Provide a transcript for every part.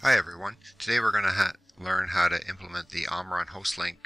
Hi everyone. Today we're going to learn how to implement the Omron Hostlink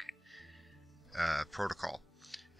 uh, protocol.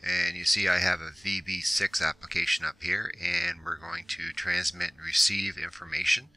And you see I have a VB6 application up here and we're going to transmit and receive information.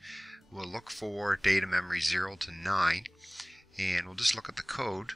We'll look for data memory 0 to 9 and we'll just look at the code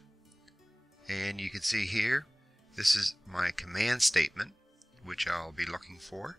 and you can see here this is my command statement which I'll be looking for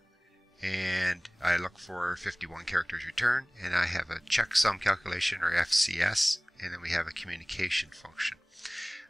and I look for 51 characters return and I have a checksum calculation or FCS and then we have a communication function.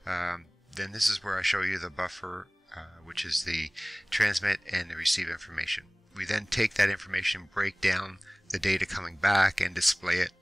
Um, then this is where I show you the buffer uh, which is the transmit and the receive information. We then take that information, break down the data coming back and display it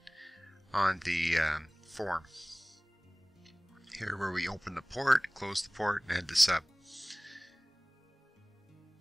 on the um, form. Here where we open the port, close the port, and add the sub.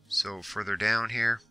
So further down here,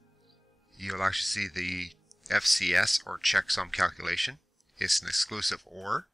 you'll actually see the FCS or checksum calculation. It's an exclusive OR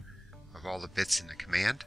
of all the bits in the command.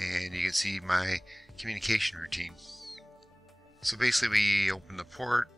And you can see my communication routine. So basically we open the port,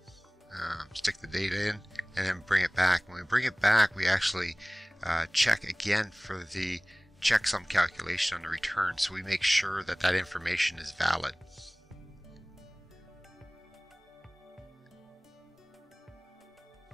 um, stick the data in, and then bring it back. When we bring it back, we actually uh, check again for the checksum calculation on the return. So we make sure that that information is valid.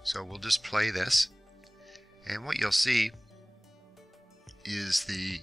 So we'll just play this. And what you'll see is the,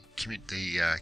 the uh,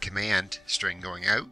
command string going out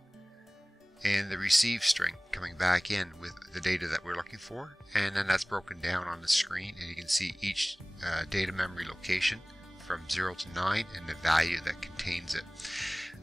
and the receive string coming back in with the data that we're looking for and then that's broken down on the screen and you can see each uh, data memory location from 0 to 9 and the value that contains it.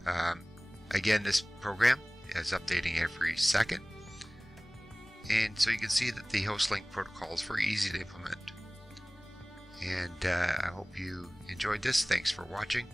Um, again this program is updating every second and so you can see that the Hostlink protocol is very easy to implement. And uh, I hope you enjoyed this. Thanks for watching.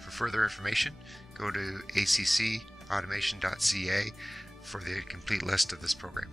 For further information, go to accautomation.ca for the complete list of this program.